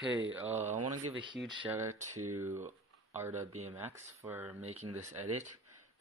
Hey, uh, I want to give a huge shout out to Ardagh BMX for making this edit.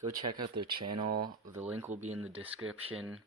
Go check out their channel. The link will be in the description.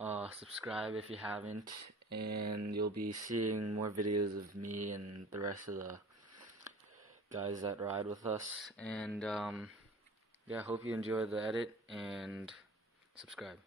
Uh, subscribe if you haven't, and you'll be seeing more videos of me and the rest of the guys that ride with us. And um, yeah, I hope you enjoy the edit and subscribe.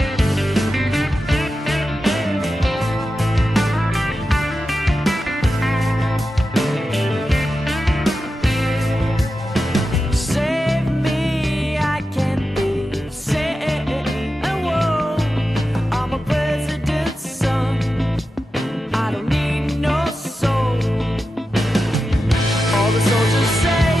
Soldiers say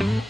Mm-hmm.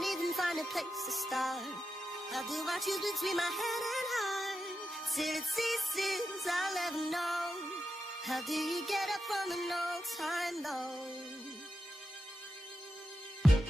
Can't even find a place to start. How do I choose between my head and heart? It ceases, I'll never know. How do you get up from an all time low?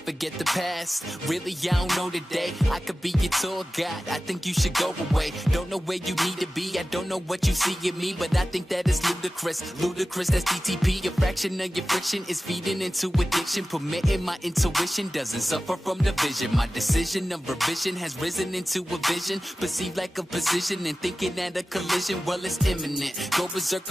Forget the past, really I don't know today. I could be your tour guide, I think you should go away. Don't know where you need to be, I don't know what you see in me But I think that is ludicrous, ludicrous that's DTP A fraction of your friction is feeding into addiction. Permitting my intuition doesn't suffer from division. My decision of revision has risen into a vision. Perceived like a position and thinking at a collision. Well it's imminent, go berserk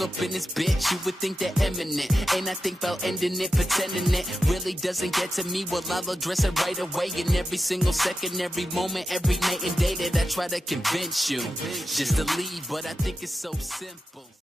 up in this bitch. You would think they're eminent, and I think about ending it Pretending it really doesn't get to me. Well I'll address it right away In every single second, every moment, every night and day That I try to convince you. Just to leave, but I think it's so simple